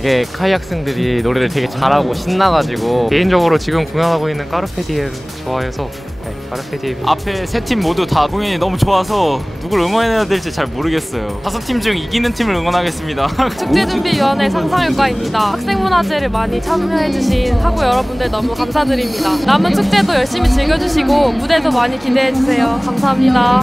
스카이 학생들이 노래를 되게 잘하고 신나가지고 개인적으로 지금 공연하고 있는 까르페디엠 좋아해서 네, 까르페디엠이 앞에 세 팀 모두 다 공연이 너무 좋아서 누굴 응원해야 될지 잘 모르겠어요. 다섯 팀 중 이기는 팀을 응원하겠습니다. 축제준비위원회 상상효과입니다. 학생문화제를 많이 참여해주신 학우 여러분들 너무 감사드립니다. 남은 축제도 열심히 즐겨주시고 무대도 많이 기대해주세요. 감사합니다.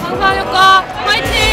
상상효과 화이팅!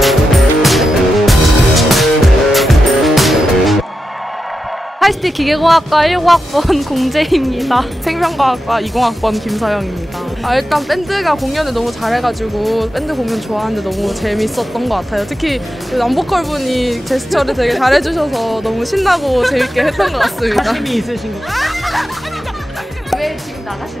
기계공학과 1학번 공재입니다. 생명과학과 20학번 김서영입니다. 아, 일단 밴드가 공연을 너무 잘해가지고 밴드 공연 좋아하는데 너무 재밌었던 것 같아요. 특히 그 남보컬 분이 제스처를 되게 잘해주셔서 너무 신나고 재밌게 했던 것 같습니다. 힘이 있으신 거. 저희 술 사가지고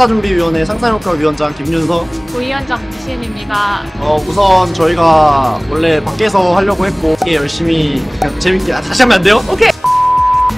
행사준비위원회 상상효과 위원장 김윤서 부위원장 부신입니다. 어, 우선 저희가 원래 밖에서 하려고 했고 이게 열심히 그냥 재밌게 아, 다시 하면 안 돼요? 오케이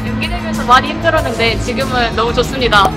연기 되면서 많이 힘들었는데 지금은 너무 좋습니다.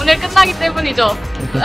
오늘 끝나기 때문이죠.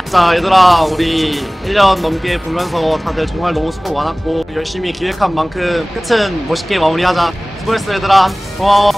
자 얘들아 우리 1년 넘게 보면서 다들 정말 너무 수고 많았고 열심히 기획한 만큼 끝은 멋있게 마무리하자 수고했어 얘들아 고마워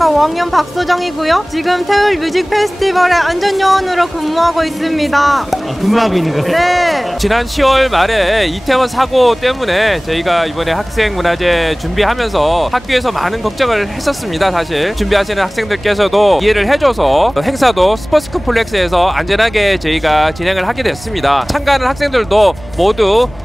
물리학과 5학년 박소정이고요. 지금 태울 뮤직 페스티벌의 안전요원으로 근무하고 있습니다. 아, 근무하고 있는 거예요? 네. 지난 10월 말에 이태원 사고 때문에 저희가 이번에 학생 문화제 준비하면서 학교에서 많은 걱정을 했었습니다. 사실 준비하시는 학생들께서도 이해를 해줘서 행사도 스포츠 complex에서 안전하게 저희가 진행을 하게 됐습니다. 참가하는 학생들도 모두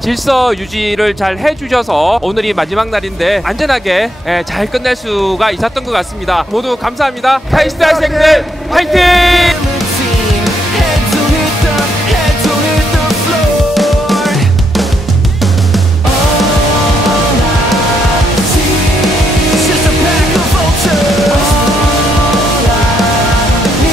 질서 유지를 잘 해주셔서 오늘이 마지막 날인데 안전하게 예, 잘 끝낼 수가 있었던 것 같습니다. 모두 감사합니다. 카이스트 학생들 화이팅!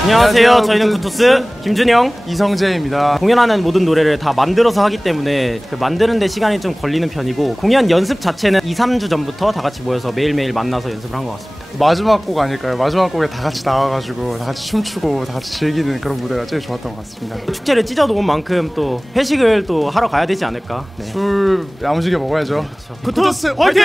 Myself. 안녕하세요. 저희는 구토스 김준영. 이성재입니다. 공연하는 모든 노래를 다 만들어서 하기 때문에 그 만드는데 시간이 좀 걸리는 편이고 공연 연습 자체는 2, 3주 전부터 다 같이 모여서 매일매일 만나서 연습을 한 것 같습니다. 마지막 곡 아닐까요? 마지막 곡에 다 같이 나와가지고 다 같이 춤추고 다 같이 즐기는 그런 무대가 제일 좋았던 것 같습니다. 축제를 찢어놓은 만큼 또 회식을 또 하러 가야 되지 않을까. 네. 술 야무지게 먹어야죠. 구토스 화이팅!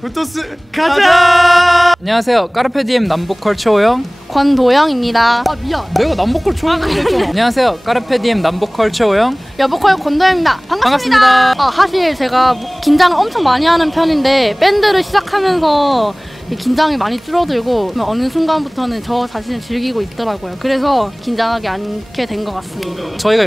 구토스 가자! 안녕하세요. 까르페디엠 남보컬 최호영. 권도영입니다. 아 미안. 내가 남보컬 최호영이랬잖아. 안녕하세요. 까르페디엠 남보컬 최호영. 여보컬 권도영입니다. 반갑습니다. 반갑습니다. 어, 사실 제가 긴장을 엄청 많이 하는 편인데 밴드를 시작하면서 이 긴장이 많이 줄어들고 어느 순간부터는 저 자신을 즐기고 있더라고요. 그래서 긴장하지 않게 된 것 같습니다. 저희가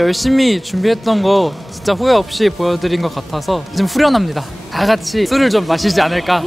열심히 준비했던 거 진짜 후회 없이 보여드린 것 같아서 지금 후련합니다. 다 같이 술을 좀 마시지 않을까.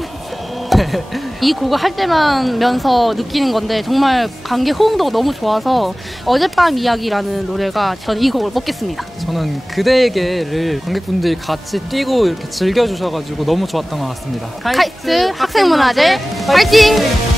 이 곡을 할 때만 면서 느끼는 건데 정말 관계 호응도가 너무 좋아서 어젯밤 이야기라는 노래가 저는 이 곡을 뽑겠습니다. 저는 그대에게를 관객분들이 같이 뛰고 이렇게 즐겨주셔가지고 너무 좋았던 것 같습니다. 카이스트 학생문화제 파이팅!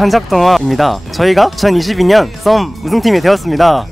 한작동화입니다. 저희가 2022년 썸 우승팀이 되었습니다.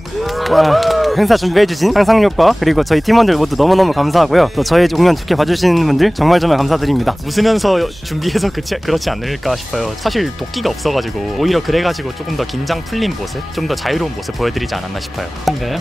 와, 행사 준비해주신 상상력과 그리고 저희 팀원들 모두 너무너무 감사하고요. 또 저희 공연 좋게 봐주시는 분들 정말 정말 감사드립니다. 웃으면서 준비해서 그치, 그렇지 않을까 싶어요. 사실 도끼가 없어가지고 오히려 그래가지고 조금 더 긴장 풀린 모습, 좀 더 자유로운 모습 보여드리지 않았나 싶어요. 인가요?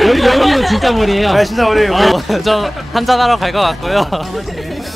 여기 여기는 진짜 머리예요. 네, 진짜 머리예요. 좀 한잔하러 갈 것 같고요.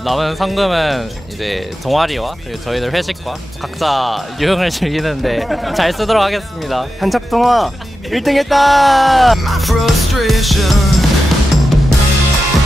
남은 상금은 이제 동아리와 그리고 저희들 회식과 각자 유흥을 즐기는데 잘 쓰도록 하겠습니다. 1등 했다. frustration.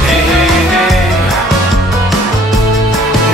Hey, hey, hey.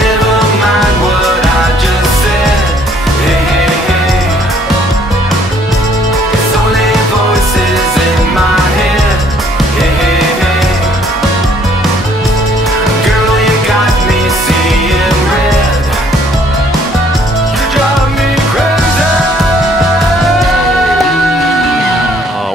Never mind what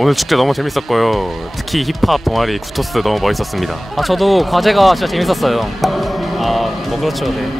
오늘 축제 너무 재밌었고요. 특히 힙합 동아리 구토스 너무 멋있었습니다. 아 저도 과제가 진짜 재밌었어요. 아뭐 그렇죠, 네.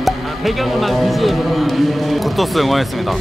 배경음악 BGM 구토스 응원했습니다.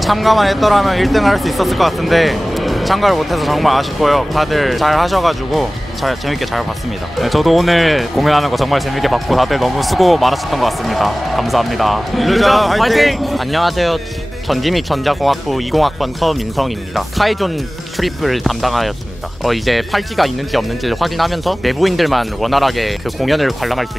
참가만 했더라면 1등 할 수 있었을 것 같은데 참가를 못해서 정말 아쉽고요. 다들 잘 하셔가지고 잘 재밌게 잘 봤습니다. 네, 저도 오늘 공연하는 거 정말 재밌게 봤고 다들 너무 수고 많으셨던 것 같습니다. 감사합니다. 일루전 화이팅! 안녕하세요. 전기믹 전자공학부 20학번 서민성입니다. 카이존 출입을 담당하였습니다. 어, 이제 팔찌가 있는지 없는지를 확인하면서 내부인들만 원활하게 그 공연을 관람할 수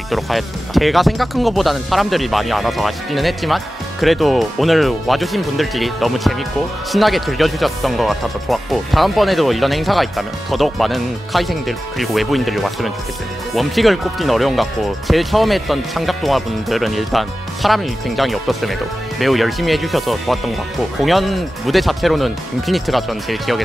있도록 하였습니다. 제가 생각한 것보다는 사람들이 많이 안 와서 아쉽기는 했지만 그래도 오늘 와주신 분들끼리 너무 재밌고 신나게 즐겨주셨던 것 같아서 좋았고 다음번에도 이런 행사가 있다면 더더욱 많은 카이생들 그리고 외부인들이 왔으면 좋겠습니다. 원픽을 꼽긴 어려운 것 같고 제일 처음에 했던 창작 동화 분들은 일단 사람이 굉장히 없었음에도 매우 열심히 해주셔서 좋았던 것 같고 공연 무대 자체로는 인피니트가 전 제일 기억에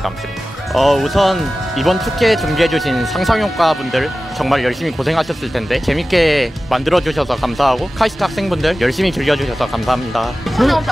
남습니다. 어, 우선 이번 축제 준비해주신 상상효과 분들 정말 열심히 고생하셨을 텐데 재밌게 만들어주셔서 감사하고 카이스트 학생분들 열심히 즐겨주셔서 감사합니다.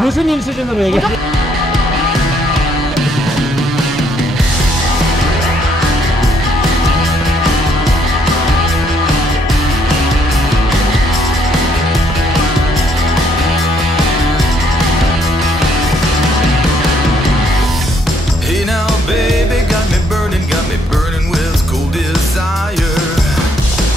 교수님 수준으로 얘기. Hey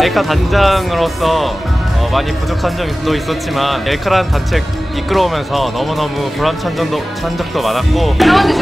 엘카 단장으로서 어, 많이 부족한 점도 있었지만 엘카라는 단체 이끌어오면서 너무너무 불안찬 점도, 찬 적도 많았고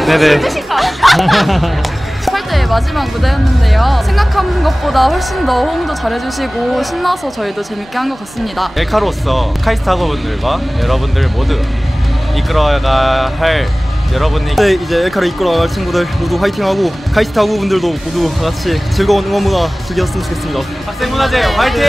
네네 18대 마지막 무대였는데요. 생각한 것보다 훨씬 더 호응도 잘해주시고 신나서 저희도 재밌게 한 것 같습니다. 엘카로서 카이스트 학우분들과 여러분들 모두 이끌어가 할 여러분이 네, 이제 엘카를 이끌어갈 친구들 모두 화이팅하고 카이스트 학우분들도 모두 다 같이 즐거운 응원 문화 즐겼으면 좋겠습니다. 학생 문화제 화이팅!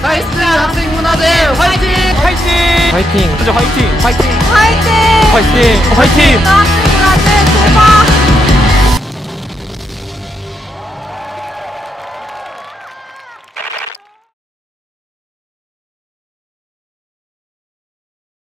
나이스 학생 문화제 화이팅! 화이팅! 화이팅! 진짜 화이팅! 화이팅! 화이팅! 화이팅! 학생 문화제 대박!